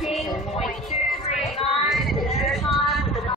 16.2.